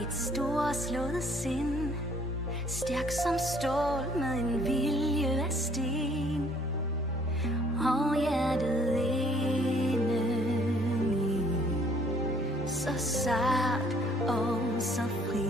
Et storslået sind Stærk som stål med en vilje af sten. Og hjertet indeni Så sart og så fri.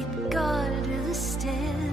Et goldet sted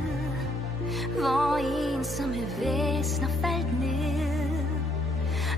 Hvor ensomme væsner faldt ned.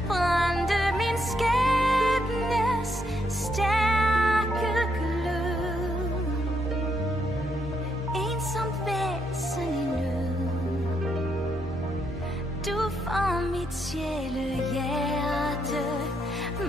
Brænd mit sjæle hjerte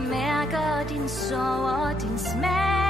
Mærker din sorg og din smerte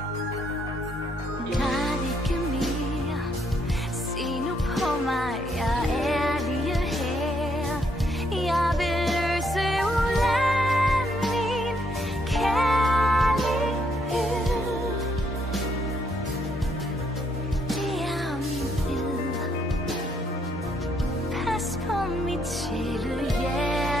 på mit sjælehjerte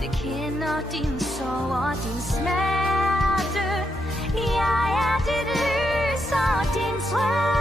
Det kender din sorg og din smerte. Jeg er dit lys og din trøst.